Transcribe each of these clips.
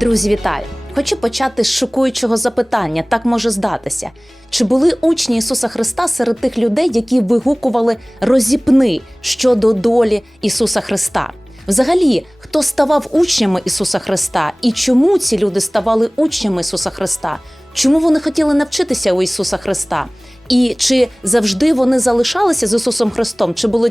Друзі, вітаю! Хочу почати з шокуючого запитання. Так може здатися. Чи були учні Ісуса Христа серед тих людей, які вигукували розіпни щодо долі Ісуса Христа? Взагалі, хто ставав учнями Ісуса Христа і чому ці люди ставали учнями Ісуса Христа? Чому вони хотіли навчитися у Ісуса Христа? І чи завжди вони залишалися з Ісусом Христом? Чи були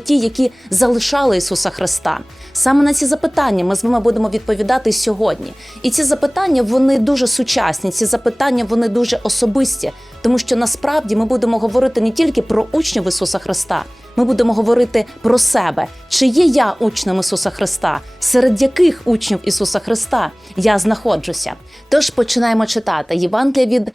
ті, які залишали Ісуса Христа? Саме на ці запитання ми з вами будемо відповідати сьогодні. І ці запитання вони дуже сучасні. Ці запитання вони дуже особисті, тому що насправді ми будемо говорити не тільки про учнів Ісуса Христа. Ми будемо говорити про себе, чи є я учнем Ісуса Христа, серед яких учнів Ісуса Христа я знаходжуся. Тож починаємо читати Євангелія від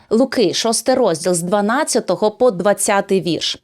Луки, 6 розділ з 12 по 20 вірш.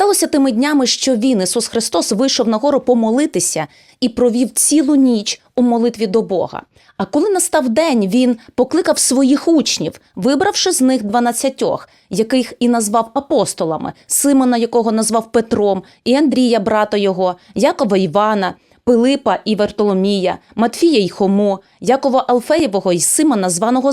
Сталося тими днями, що він, Ісус Христос, вийшов на гору помолитися і провів цілу ніч у молитві до Бога. А коли настав день, він покликав своїх учнів, вибравши з них дванадцятьох, яких і назвав апостолами, Симона, якого назвав Петром, і Андрія, брата його, Якова Івана, Пилипа і Вартоломія, Матфія й Хому, Якова Алфеєвого й Симона, званого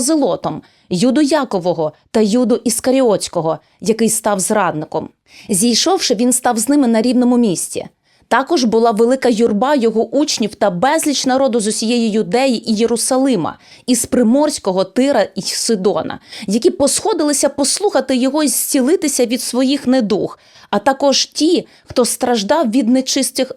Зелотом, Юду Якового та Юду Іскаріотського, який став зрадником. Зійшовши, він став з ними на рівному місці. Також була велика юрба його учнів та безліч народу з усієї Юдеї і Єрусалима, із Приморського Тира і Сидона, які посходилися послухати його і зцілитися від своїх недуг, а також ті, хто страждав від нечистих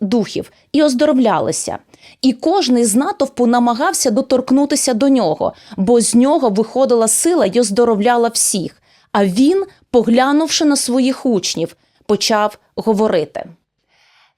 духів, і оздоровлялися. І кожний з натовпу намагався доторкнутися до нього, бо з нього виходила сила й оздоровляла всіх. А він, поглянувши на своїх учнів, почав говорити.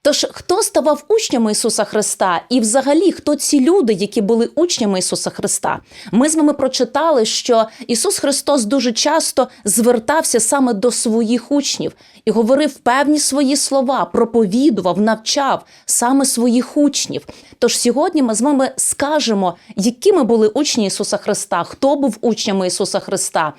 Тож, хто ставав учнями Ісуса Христа, і взагалі хто ці люди, які були учнями Ісуса Христа? Ми з вами прочитали, що Ісус Христос дуже часто звертався саме до своїх учнів і говорив певні свої слова, проповідував, навчав саме своїх учнів. Тож сьогодні ми з вами скажемо, якими були учні Ісуса Христа, хто був учнями Ісуса Христа,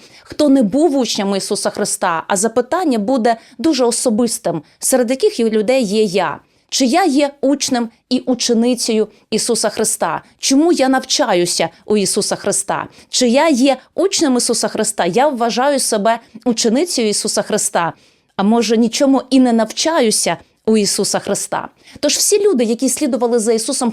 хто не був учнями Ісуса Христа. А запитання буде дуже особистим, серед яких людей є я. Чи я є учнем і ученицею Ісуса Христа? Чому я навчаюся у Ісуса Христа? Чи я є учнем Ісуса Христа? Я вважаю себе ученицею Ісуса Христа, а може нічому і не навчаюся у Ісуса Христа. Тож всі люди, які слідували за Ісусом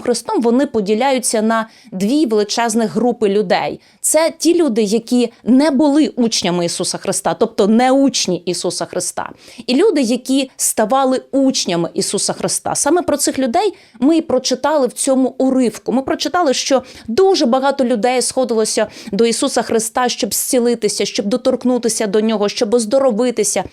Христом, вони поділяються на дві величезних групи людей. Це ті люди, які не були учнями Ісуса Христа, тобто не учні Ісуса Христа, і люди, які ставали учнями Ісуса Христа. Саме про цих людей ми і прочитали в цьому уривку. Ми прочитали, що дуже багато людей сходилося до Ісуса Христа, щоб зцілитися, щоб доторкнутися до нього, щоб оздоровитися.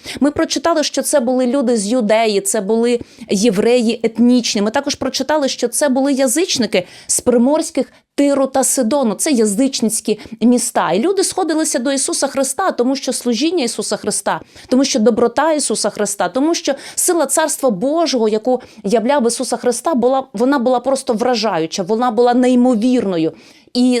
Ми прочитали, що це були люди з юдеї, це були євреї етнічні. Ми також прочитали, що це були язичники з приморських. Тиру та Сидону це язичницькі міста, і люди сходилися до Ісуса Христа, тому що служіння Ісуса Христа, тому що доброта Ісуса Христа, тому що сила Царства Божого, яку являв Ісуса Христа, була вона була просто вражаюча, вона була неймовірною. І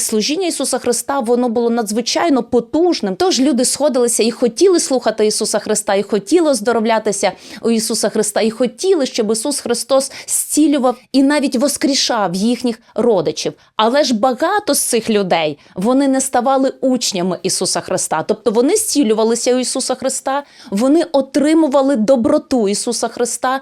служіння Ісуса Христа воно було надзвичайно потужним. Тож люди сходилися і хотіли слухати Ісуса Христа, і хотіли оздоровлятися у Ісуса Христа, і хотіли, щоб Ісус Христос зцілював і навіть воскрішав їхніх родичів. Але ж багато з цих людей вони не ставали учнями Ісуса Христа, тобто вони зцілювалися у Ісуса Христа, вони отримували доброту Ісуса Христа,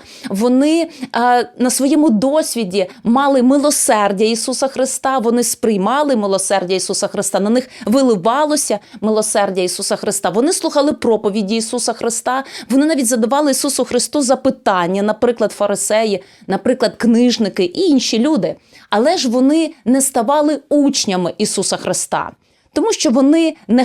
вони а, на своєму досвіді мали милосердя Ісуса Христа, вони сприймали милосердя Ісуса Христа, на них виливалося милосердя Ісуса Христа. Вони слухали проповіді Ісуса Христа, вони навіть задавали Ісусу Христу запитання, наприклад, фарисеї, наприклад, книжники і інші люди. Але ж вони не ставали учнями Ісуса Христа. Тому що вони не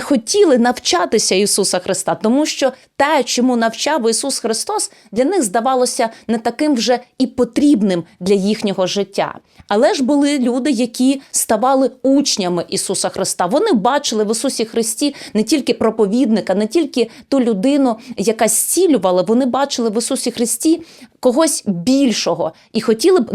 хотіли навчатися Ісуса Христа, тому що те, чому навчав Ісус Христос, для них здавалося не таким вже і потрібним для їхнього життя. Але ж були люди, які ставали учнями Ісуса Христа. Вони бачили в Ісусі Христі не тільки проповідника, не тільки ту людину, яка зцілювала, вони бачили в Ісусі Христі когось більшого і хотіли б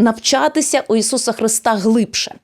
навчатися у Ісуса Христа глибше.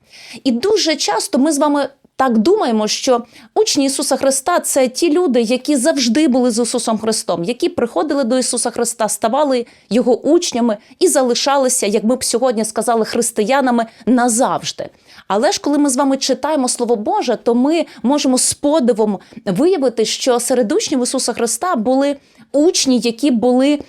І дуже часто ми з вами так думаємо, що учні Ісуса Христа це ті люди, які завжди були з Ісусом Христом, які приходили до Ісуса Христа, ставали його учнями і залишалися, як ми б сьогодні сказали, християнами назавжди. Але ж коли ми з вами читаємо Слово Боже, то ми можемо з подивом виявити, що серед учнів Ісуса Христа були учні, які були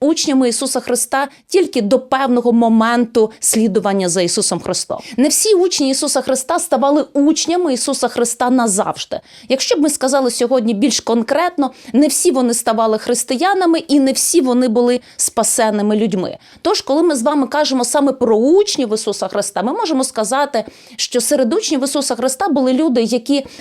учнями Ісуса Христа тільки до певного моменту слідування за Ісусом Христом. Не всі учні Ісуса Христа ставали учнями Ісуса Христа назавжди. Якщо б ми сказали сьогодні більш конкретно, не всі вони ставали християнами і не всі вони були спасенними людьми. Тож, коли ми з вами кажемо саме про учнів Ісуса Христа, ми можемо сказати, що серед учнів Ісуса Христа були люди, які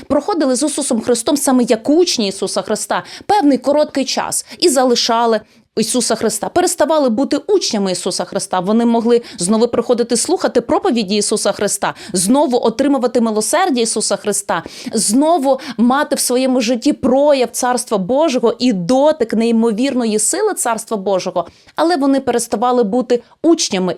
проходили з Ісусом Христом саме як учні Ісуса Христа певний короткий час і залишали. Ісуса Христа переставали бути учнями Ісуса Христа. Вони могли знову приходити слухати проповіді Ісуса Христа, знову отримувати милосердя Ісуса Христа, знову мати в своєму житті прояв Царства Божого і дотик неймовірної сили Царства Божого, але вони переставали бути учнями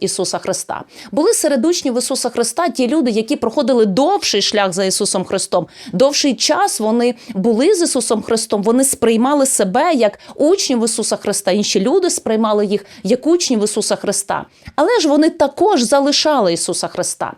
Ісуса Христа. Були серед учнів Ісуса Христа ті люди, які проходили довший шлях за Ісусом Христом. Довший час вони були з Ісусом Христом. Вони сприймали себе як учнів Ісуса Христа інші люди сприймали їх як учнів Ісуса Христа. Але ж вони також залишали Ісуса Христа.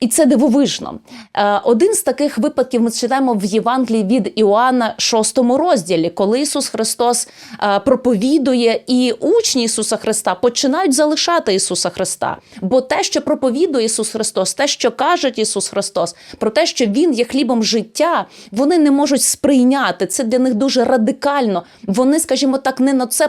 І це дивовижно. Е, Один з таких випадків ми читаємо в Євангелії від Іоанна, 6 розділі, коли Ісус Христос е, проповідує, і учні Ісуса Христа починають залишати Ісуса Христа. Бо те, що проповідує Ісус Христос, те, що каже Ісус Христос, про те, що Він є хлібом життя, вони не можуть сприйняти. Це для них дуже радикально. Вони, скажімо так, не на це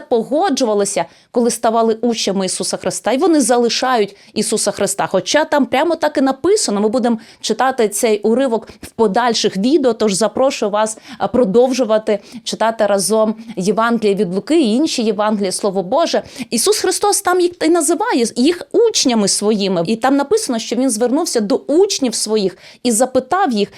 погоджувалися, коли ставали учнями Ісуса Христа, і вони залишають Ісуса Христа. Хоча там прямо так і написано написано. Ми будемо читати цей уривок в подальших відео. Тож запрошую вас продовжувати читати разом Євангелія від Луки і інші Євангелії, Слово Боже. Ісус Христос там їх і називає їх учнями своїми, і там написано, що він звернувся до учнів своїх і запитав їх,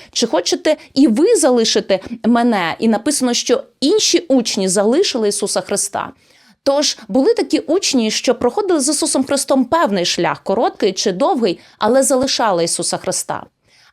чи хочете і ви залишити мене. І написано, що інші учні залишили Ісуса Христа. Тож були такі учні, що проходили з Ісусом Христом певний шлях, короткий чи довгий, але залишали Ісуса Христа.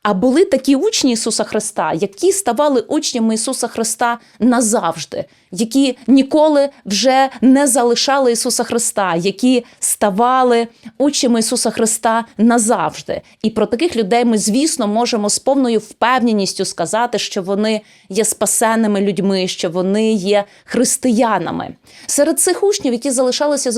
А були такі учні Ісуса Христа, які ставали учнями Ісуса Христа назавжди, які ніколи вже не залишали Ісуса Христа, які ставали учнями Ісуса Христа назавжди. І про таких людей ми, звісно, можемо з повною впевненістю сказати, що вони є спасенними людьми, що вони є християнами. Серед цих учнів, які залишалися з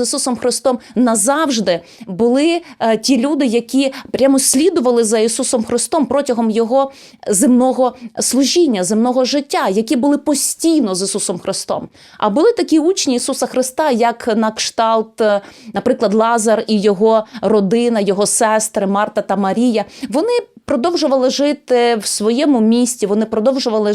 Ісусом Христом назавжди, були е, ті люди, які прямо слідували за Ісусом Христом протягом Його земного служіння, земного життя, які були постійно з Ісусом Христом. А були такі учні Ісуса Христа, як на кшталт, е, наприклад, Лазар і його родина, його сестри Марта та Марія. Вони продовжували жити в своєму місті, вони продовжували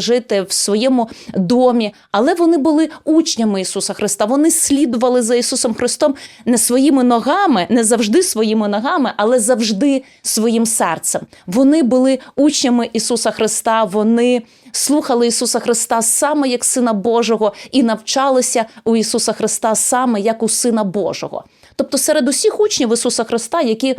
жити в своєму домі, але вони були учнями Ісуса Христа. Вони слідували за Ісусом Христом не своїми ногами, не завжди своїми ногами, але завжди своїм серцем. Вони були учнями Ісуса Христа. Вони слухали Ісуса Христа саме як Сина Божого і навчалися у Ісуса Христа саме як у Сина Божого. Тобто серед усіх учнів Ісуса Христа, які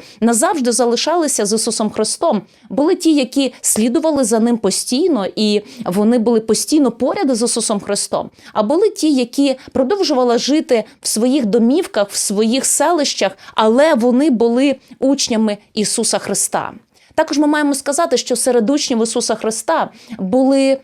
назавжди залишалися з Ісусом Христом, були ті, які слідували за ним постійно, і вони були постійно поряд з Ісусом Христом. А були ті, які продовжували жити в своїх домівках, в своїх селищах, але вони були учнями Ісуса Христа. Також ми маємо сказати, що серед учнів Ісуса Христа були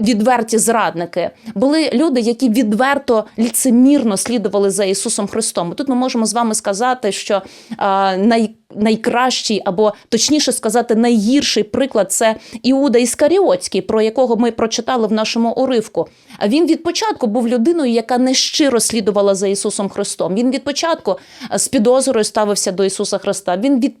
відверті зрадники, були люди, які відверто ліцемірно слідували за Ісусом Христом. Тут ми можемо з вами сказати, що а, най, найкращий, або точніше сказати, найгірший приклад це Іуда Іскаріотський, про якого ми прочитали в нашому уривку. А він від початку був людиною, яка нещиро слідувала за Ісусом Христом. Він від початку з підозрою ставився до Ісуса Христа. Він від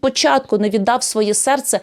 початку не віддав своє серце.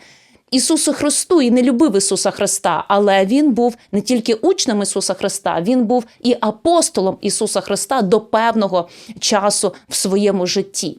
Ісусу Христу і не любив Ісуса Христа, але Він був не тільки учнем Ісуса Христа, Він був і апостолом Ісуса Христа до певного часу в своєму житті.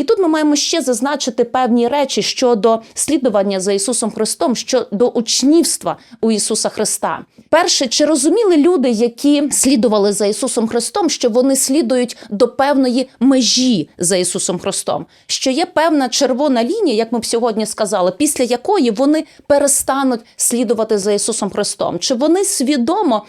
І тут ми маємо ще зазначити певні речі щодо слідування за Ісусом Христом, щодо учнівства у Ісуса Христа. Перше, чи розуміли люди, які слідували за Ісусом Христом, що вони слідують до певної межі за Ісусом Христом, що є певна червона лінія, як ми б сьогодні сказали, після якої вони перестануть слідувати за Ісусом Христом? Чи вони свідомо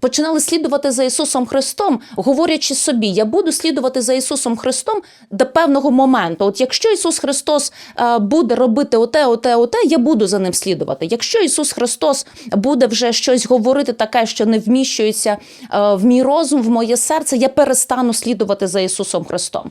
починали слідувати за Ісусом Христом, говорячи собі, я буду слідувати за Ісусом Христом до певного моменту. От якщо Ісус Христос е, буде робити оте, оте, оте, я буду за ним слідувати. Якщо Ісус Христос буде вже щось говорити таке, що не вміщується е, в мій розум, в моє серце, я перестану слідувати за Ісусом Христом.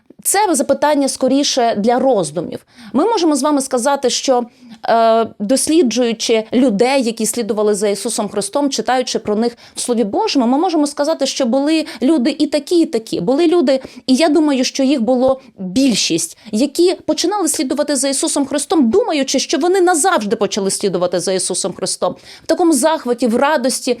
Це запитання скоріше для роздумів. Ми можемо з вами сказати, що е, досліджуючи людей, які слідували за Ісусом Христом, читаючи про них в Слові Божому, ми можемо сказати, що були люди і такі, і такі. Були люди, і я думаю, що їх було більшість, які починали слідувати за Ісусом Христом, думаючи, що вони назавжди почали слідувати за Ісусом Христом. В такому захваті, в радості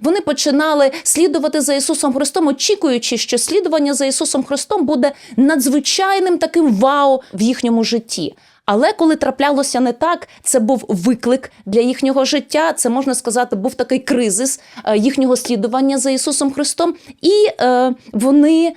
вони починали слідувати за Ісусом Христом, очікуючи, що слідування за Ісусом Христом буде надзвичайним таким вау в їхньому житті. Але коли траплялося не так, це був виклик для їхнього життя. Це можна сказати, був такий кризис е, їхнього слідування за Ісусом Христом, і е, вони.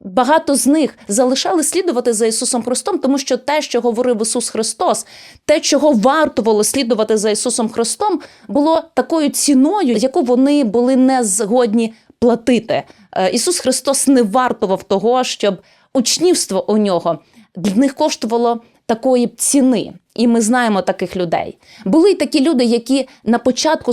Багато з них залишали слідувати за Ісусом Христом, тому що те, що говорив Ісус Христос, те, чого вартувало слідувати за Ісусом Христом, було такою ціною, яку вони були не згодні платити. Е, Ісус Христос не вартував того, щоб учнівство у нього для них коштувало такої ціни. І ми знаємо таких людей. Були й такі люди, які на початку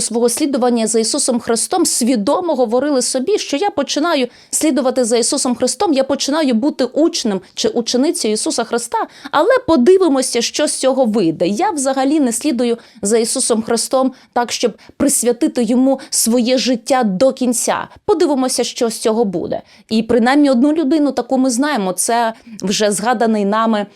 свого слідування за Ісусом Христом свідомо говорили собі, що я починаю слідувати за Ісусом Христом, я починаю бути учнем чи ученицею Ісуса Христа, але подивимося, що з цього вийде. Я взагалі не слідую за Ісусом Христом так, щоб присвятити йому своє життя до кінця. Подивимося, що з цього буде. І принаймні одну людину таку ми знаємо. Це вже згаданий нами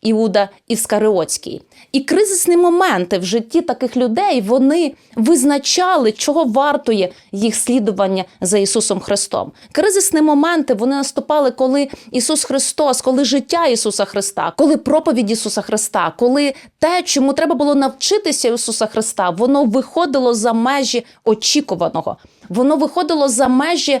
Іуда Іскариотський. І кризисні моменти в житті таких людей вони визначали, чого вартує їх слідування за Ісусом Христом. Кризисні моменти вони наступали, коли Ісус Христос, коли життя Ісуса Христа, коли проповідь Ісуса Христа, коли те, чому треба було навчитися Ісуса Христа, воно виходило за межі очікуваного. Воно виходило за межі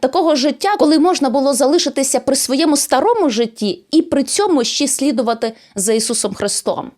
такого життя, коли можна було залишитися при своєму старому житті і при цьому ще слідувати за Ісусом Христом.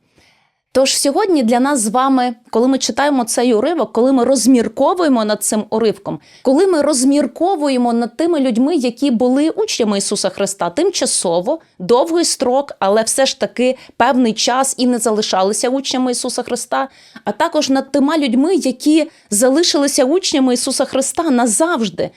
Тож сьогодні для нас з вами, коли ми читаємо цей уривок, коли ми розмірковуємо над цим уривком, коли ми розмірковуємо над тими людьми, які були учнями Ісуса Христа, тимчасово, довгий строк, але все ж таки певний час і не залишалися учнями Ісуса Христа, а також над тима людьми, які залишилися учнями Ісуса Христа назавжди.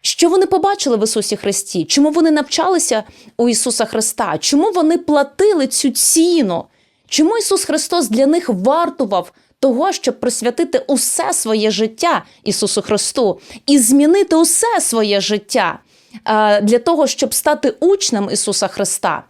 Що вони побачили в Ісусі Христі? Чому вони навчалися у Ісуса Христа? Чому вони платили цю ціну? Чому Ісус Христос для них вартував того, щоб присвятити усе своє життя Ісусу Христу і змінити усе своє життя е, для того, щоб стати учнем Ісуса Христа?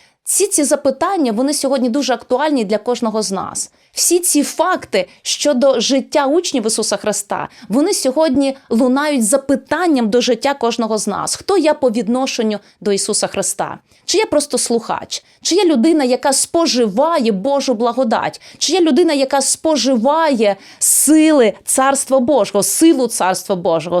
Всі ці запитання вони сьогодні дуже актуальні для кожного з нас. Всі ці факти щодо життя учнів Ісуса Христа, вони сьогодні лунають запитанням до життя кожного з нас. Хто я по відношенню до Ісуса Христа? Чи я просто слухач? Чи я людина, яка споживає Божу благодать? Чи я людина, яка споживає сили Царства Божого, силу Царства Божого,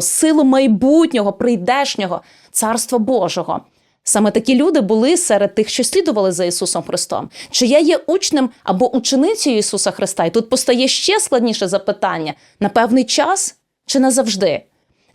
силу майбутнього, прийдешнього Царства Божого? Саме такі люди були серед тих, що слідували за Ісусом Христом. Чи я є учнем або ученицею Ісуса Христа? І тут постає ще складніше запитання: на певний час чи назавжди?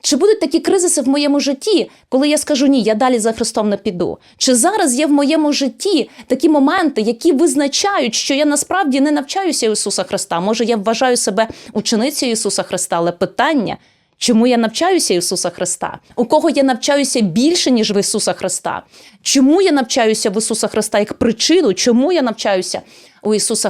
Чи будуть такі кризиси в моєму житті, коли я скажу ні, я далі за Христом не піду? Чи зараз є в моєму житті такі моменти, які визначають, що я насправді не навчаюся Ісуса Христа? Може, я вважаю себе ученицею Ісуса Христа, але питання. Чому я навчаюся Ісуса Христа? У кого я навчаюся більше, ніж в Ісуса Христа? Чому я навчаюся в Ісуса Христа як причину? Чому я навчаюся у Ісуса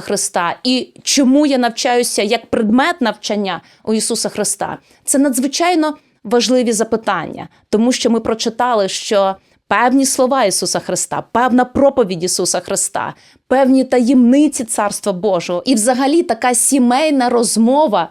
Христа? І чому я навчаюся як предмет навчання у Ісуса Христа? Це надзвичайно важливі запитання, тому що ми прочитали, що певні слова Ісуса Христа, певна проповідь Ісуса Христа, певні таємниці Царства Божого, і взагалі така сімейна розмова.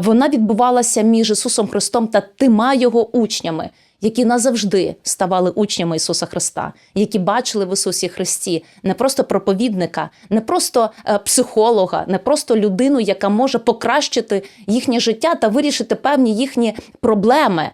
Вона відбувалася між Ісусом Христом та тима його учнями. які назавжди ставали учнями Ісуса Христа, які бачили в Ісусі Христі не просто проповідника, не просто е, психолога, не просто людину, яка може покращити їхнє життя та вирішити певні їхні проблеми,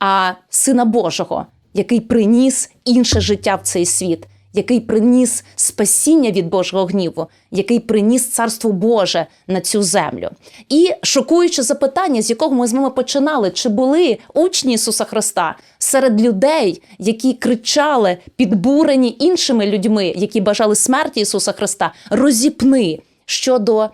а Сина Божого, який приніс інше життя в цей світ. Який приніс спасіння від Божого гніву, який приніс царство Боже на цю землю, і шокуюче запитання, з якого ми з вами починали: чи були учні Ісуса Христа серед людей, які кричали, підбурені іншими людьми, які бажали смерті Ісуса Христа, розіпни щодо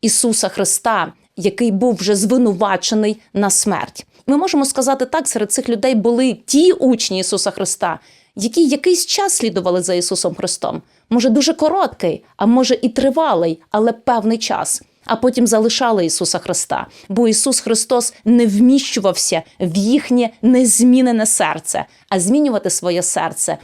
Ісуса Христа, який був вже звинувачений на смерть. Ми можемо сказати так: серед цих людей були ті учні Ісуса Христа, які якийсь час слідували за Ісусом Христом. Може, дуже короткий, а може і тривалий, але певний час. А потім залишали Ісуса Христа, бо Ісус Христос не вміщувався в їхнє незмінене серце, а змінювати своє серце,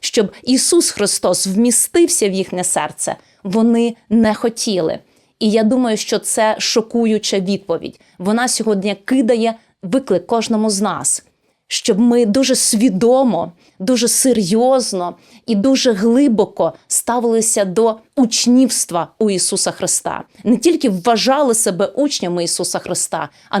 щоб Ісус Христос вмістився в їхнє серце. Вони не хотіли. І я думаю, що це шокуюча відповідь. Вона сьогодні кидає виклик кожному з нас, щоб ми дуже свідомо, дуже серйозно і дуже глибоко ставилися до учнівства у Ісуса Христа, не тільки вважали себе учнями Ісуса Христа, а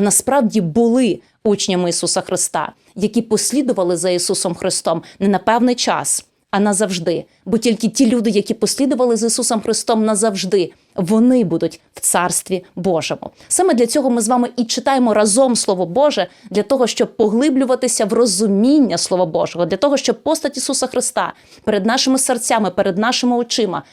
насправді були учнями Ісуса Христа, які послідували за Ісусом Христом не на певний час. А назавжди, бо тільки ті люди, які послідували з Ісусом Христом назавжди, вони будуть в Царстві Божому. Саме для цього ми з вами і читаємо разом Слово Боже для того, щоб поглиблюватися в розуміння Слова Божого, для того, щоб постать Ісуса Христа перед нашими серцями, перед нашими очима,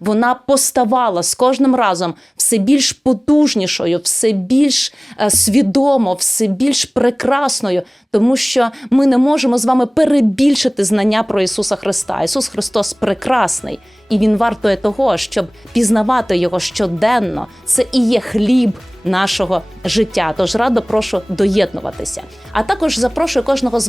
вона поставала з кожним разом все більш потужнішою, все більш е, свідомо, все більш прекрасною, тому що ми не можемо з вами перебільшити знання про Ісуса Христа. Ісус Христос прекрасний, і Він вартує того, щоб пізнавати його щоденно. Це і є хліб нашого життя. Тож радо прошу доєднуватися. А також запрошую кожного з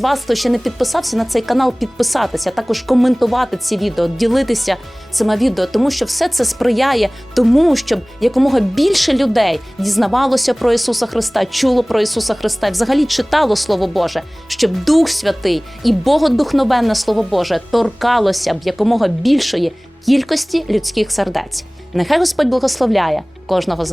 вас, хто ще не підписався на цей канал, підписатися, також коментувати ці відео, ділитися цими відео, тому що все це сприяє тому, щоб якомога більше людей дізнавалося про Ісуса Христа, чуло про Ісуса Христа і взагалі читало Слово Боже, щоб Дух Святий і Богодухновенне Слово Боже торкалося б якомога більшої кількості людських сердець. Нехай Господь благословляє кожного з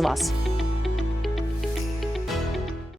вас.